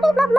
Blah,